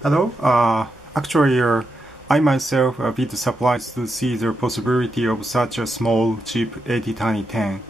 Hello. Uh, actually, uh, I myself a bit surprised to see the possibility of such a small, cheap 8010.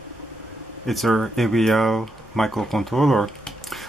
It's a AVR microcontroller.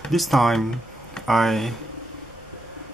This time, I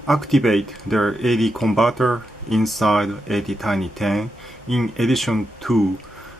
activate the AD converter inside 8010 in addition to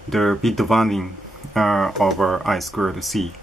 the bit banging uh, over I squared C.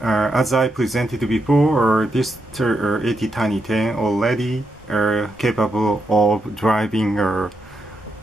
Uh, as I presented before, uh, this uh, 8010 already uh, capable of driving uh,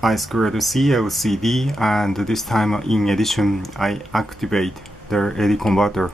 I squared C LCD and this time in addition I activate the AD converter.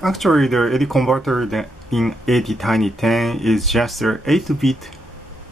Actually the AD converter in ATtiny10 is just an 8-bit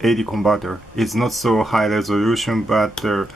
AD converter. It's not so high resolution but uh,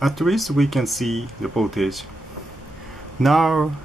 at least we can see the voltage. Now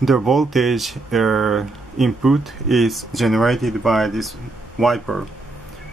the voltage uh, input is generated by this wiper.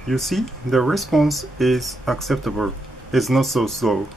You see, the response is acceptable. It's not so slow.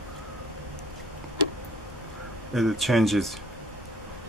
It changes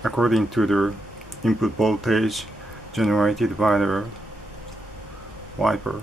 according to the input voltage generated by the wiper.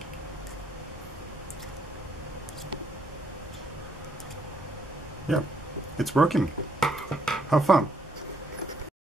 Yeah, it's working. Have fun.